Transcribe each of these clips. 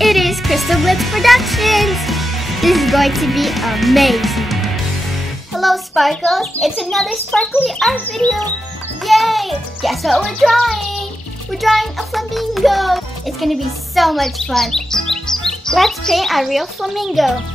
It is Crystal Glitz Productions. This is going to be amazing. Hello, Sparkles. It's another sparkly art video. Yay! Guess what we're drawing? We're drawing a flamingo. It's going to be so much fun. Let's paint a real flamingo.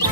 I'm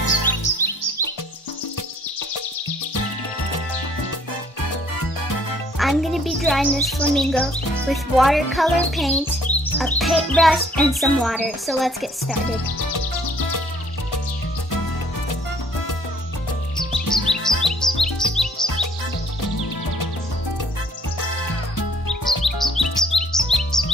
going to be drawing this flamingo with watercolor paint, a paintbrush, and some water. So let's get started.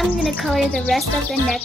I'm gonna color the rest of the neck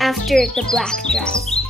after the black dries.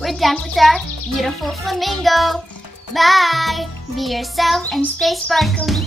We're done with our beautiful flamingo. Bye! Be yourself and stay sparkly.